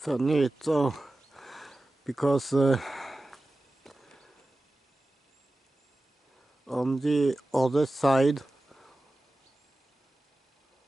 funny it's so because uh, on the other side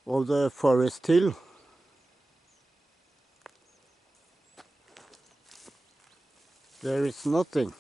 of the forest hill there is nothing.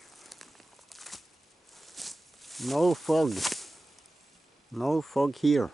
No fog. No fog here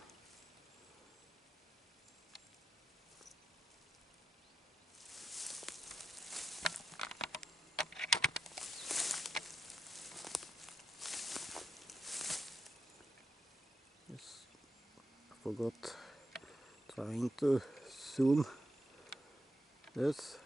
Yes, I forgot trying to zoom this.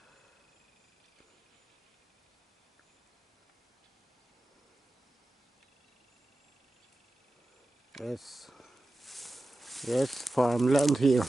Yes, yes, farmland here.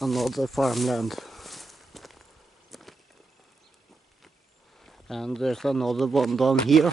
Another farmland. And there's another one down here.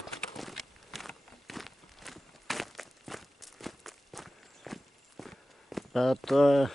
But uh,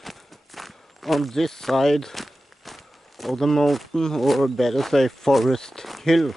on this side of the mountain, or better say forest hill,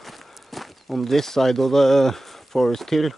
on this side of the forest hill,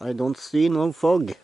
I don't see no fog.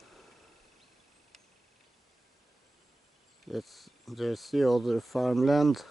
Yes, there's the other farmland.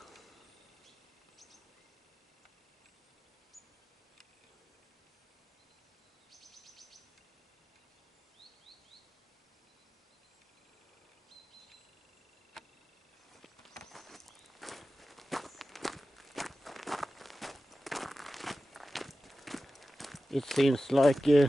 It seems like uh,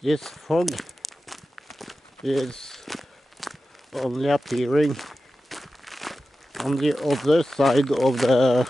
this fog is only appearing on the other side of the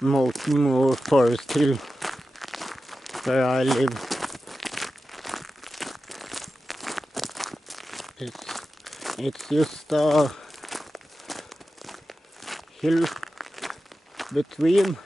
mountain or forest hill where I live. It's, it's just a hill between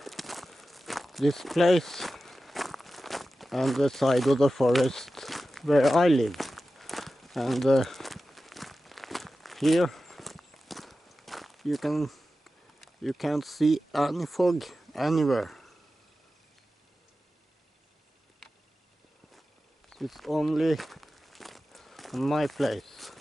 this place and the side of the forest where I live. And uh, here you can you can't see any fog anywhere. It's only on my place.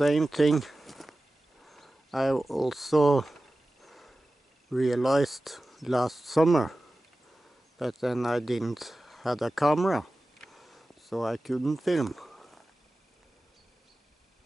Same thing. I also realized last summer but then I didn't have a camera so I couldn't film.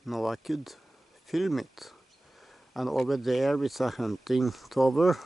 Now I could film it. And over there is a hunting tower.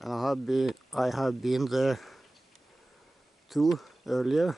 And I have been, I have been there too earlier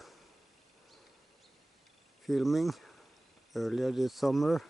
filming earlier this summer.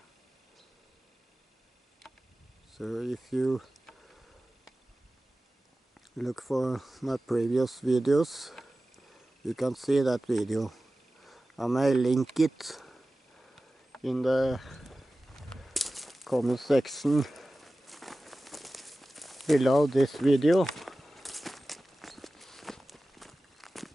So if you look for my previous videos you can see that video. I may link it in the comment section below this video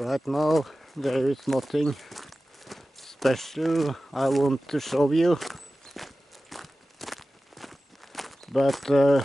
right now there is nothing special I want to show you. But uh,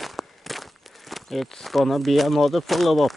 it's gonna be another follow-up.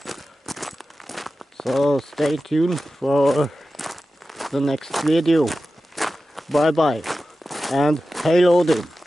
So stay tuned for the next video. Bye bye and hail Odin